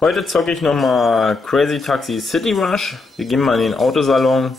Heute zocke ich nochmal Crazy Taxi City Rush. Wir gehen mal in den Autosalon.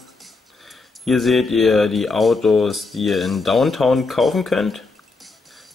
Hier seht ihr die Autos, die ihr in Downtown kaufen könnt.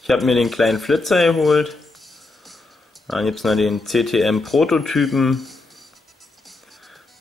Ich habe mir den kleinen Flitzer geholt. Dann gibt es noch den CTM Prototypen,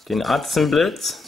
den Atzenblitz,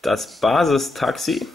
das Basistaxi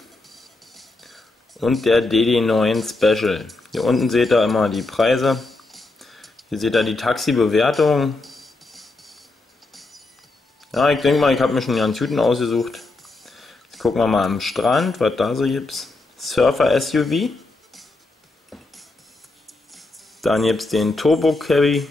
und der DD9 Special. Hier unten seht ihr immer die Preise. Hier seht ihr die Taxi-Bewertung. Ja, ich denke mal, ich habe mir schon ganz Tüten ausgesucht. Jetzt gucken wir mal am Strand, was da so gibt. Surfer SUV. Dann gibt es den Turbo Carry.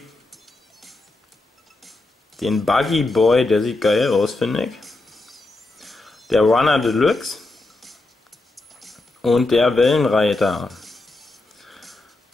Den Buggy Boy, der sieht geil aus, finde ich. Der Runner Deluxe. Und der Wellenreiter.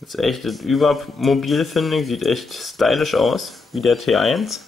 Ist echt Übermobil, finde ich. Sieht echt stylisch aus, wie der T1.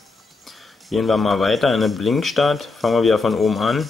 Gehen wir mal weiter in eine Blinkstadt. Fangen wir wieder von oben an.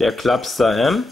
Der Clubster M.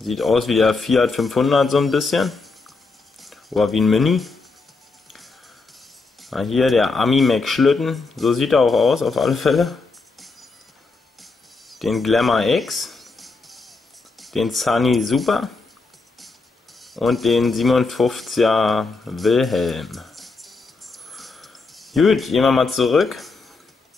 Sieht aus wie der Fiat 500 so ein bisschen. Oder wie ein Mini. Na hier der Ami Mac Schlitten. So sieht er auch aus, auf alle Fälle. Den Glamour X. Den Sunny Super und den 57er Wilhelm. Gut, gehen wir mal zurück.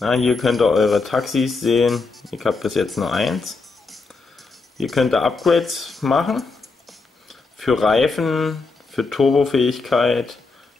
Na, hier könnt ihr eure Taxis sehen. Ich habe bis jetzt nur eins. Hier könnt ihr Upgrades machen. Für Reifen, für Turbofähigkeit,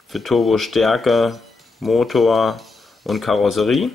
für Turbostärke, Motor und Karosserie.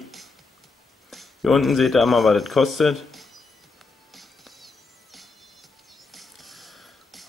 Hier unten seht ihr mal, was das kostet.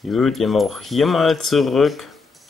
Gut, gehen wir auch hier mal zurück.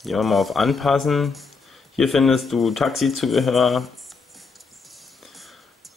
Gehen wir mal auf Anpassen. Hier findest du Taxizubehör.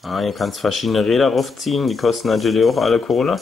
Ah, hier kannst verschiedene Räder raufziehen. Die kosten natürlich auch alle Kohle.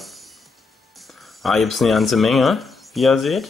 Ah, hier gibt es eine ganze Menge, wie ihr seht.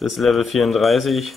Bis Level 34.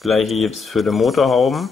Gleiche gibt es für die Motorhauben.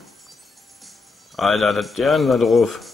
Alter, das der da drauf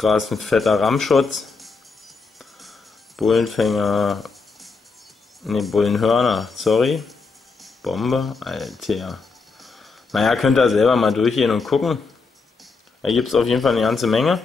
krass, ein fetter Rammschutz. Bullenfänger, ne, Bullenhörner, sorry. Bombe, Alter. Naja, könnt ihr selber mal durchgehen und gucken. Da gibt es auf jeden Fall eine ganze Menge.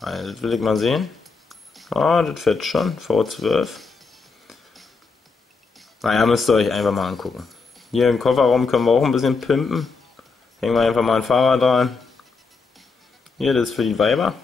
Also, das will ich mal sehen. Ah, das fährt schon. V12. Naja, müsst ihr euch einfach mal angucken. Hier im Kofferraum können wir auch ein bisschen pimpen. Hängen wir einfach mal ein Fahrrad dran. Hier, das ist für die Weiber.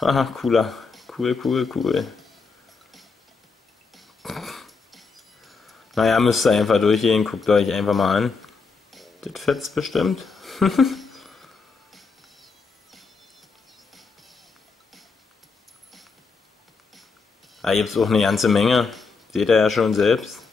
Haha, cooler. Cool, cool, cool. Naja, müsst ihr einfach durchgehen, guckt euch einfach mal an. Das fetzt bestimmt. da es auch eine ganze Menge. Seht ihr ja schon selbst.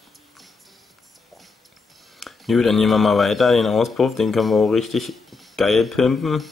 Gut, dann gehen wir mal weiter. Den Auspuff, den können wir auch richtig geil pimpen.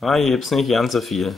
Ah, hier gibt es nicht ganz so viel.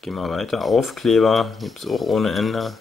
Gehen wir weiter. Aufkleber gibt es auch ohne Ende.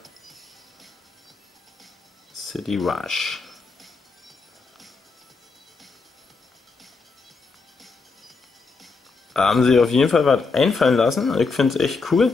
City Rush. Da haben sie auf jeden Fall was einfallen lassen. Ich finde es echt cool.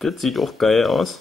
Das sieht auch geil aus.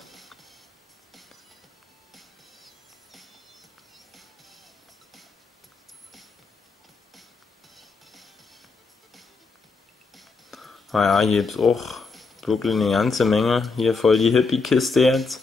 Naja, ah hier gibt es auch wirklich eine ganze Menge. Hier voll die Hippie-Kiste jetzt.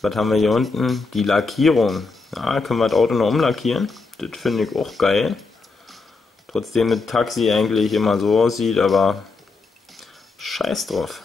Was haben wir hier unten? Die Lackierung. Ja, können wir das Auto noch umlackieren. Das finde ich auch geil. Trotzdem mit Taxi eigentlich immer so aussieht, aber scheiß drauf.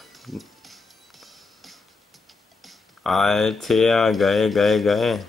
Alter, geil, geil, geil.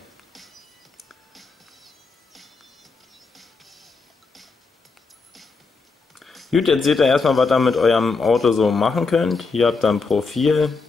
Gut, jetzt seht ihr erstmal, was ihr mit eurem Auto so machen könnt. Hier habt ihr ein Profil.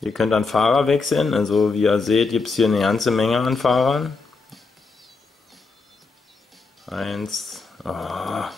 Ihr könnt dann Fahrer wechseln. Also wie ihr seht, gibt es hier eine ganze Menge an Fahrern. Eins. Oh. Ah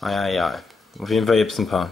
ja, ja. Auf jeden Fall gibt es ein paar.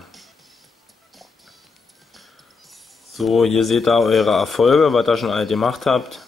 So, hier seht ihr eure Erfolge, was ihr schon alle gemacht habt.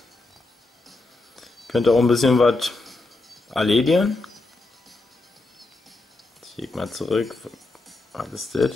Könnt ihr auch ein bisschen was erledigen. Ich gehe mal zurück. Was ist das?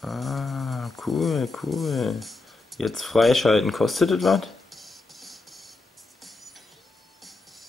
Ah, cool, cool. Jetzt freischalten. Kostet das was?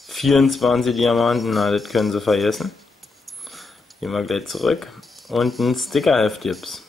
24 Diamanten, na, das können sie vergessen. Gehen wir gleich zurück. Und ein Stickerheft gibt's.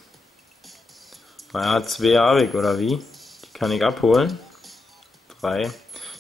Naja, zwei habe ich, oder wie? Die kann ich abholen. Drei.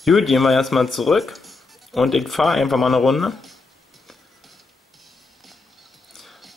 Gut, gehen wir erstmal zurück. Und ich fahre einfach mal eine Runde.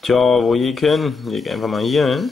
Tja, wo gehe ich hin? Gehe ich einfach mal hier hin.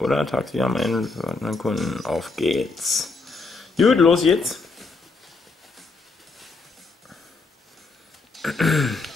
Oder Taxi haben einen Kunden. Auf geht's. Gut, los jetzt.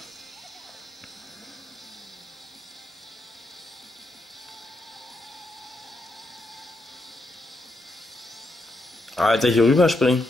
Alter, hier rüberspringen.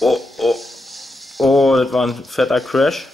Oh, oh. Oh, das war ein fetter Crash.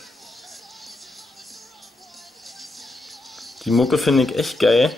Die Mucke finde ich echt geil.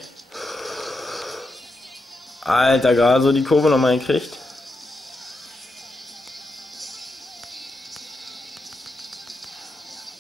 Alter, gerade so die Kurve nochmal gekriegt.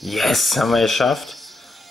Yes, haben wir geschafft.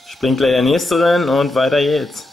Springt gleich der nächste rein und weiter geht's.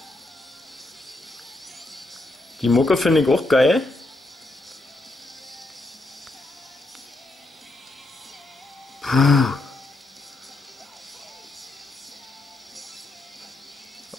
Die Mucke finde ich auch geil.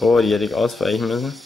Oh, die hätte ich ausweichen müssen.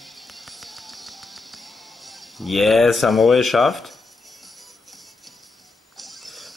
Yes, haben wir geschafft.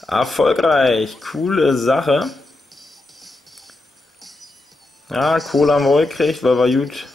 Erfolgreich, coole Sache. Ja, Kohle haben wir gekriegt, weil wir gut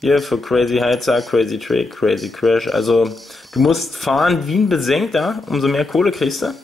hier für Crazy Heizer, Crazy Trick, Crazy Crash. Also du musst fahren wie ein Besenkter, umso mehr Kohle kriegst du.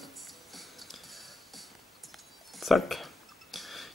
Zack.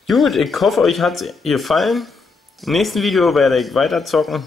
Gut, ich hoffe euch hat es gefallen. Im nächsten Video werde ich weiter zocken.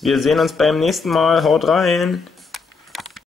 Wir sehen uns beim nächsten Mal. Haut rein!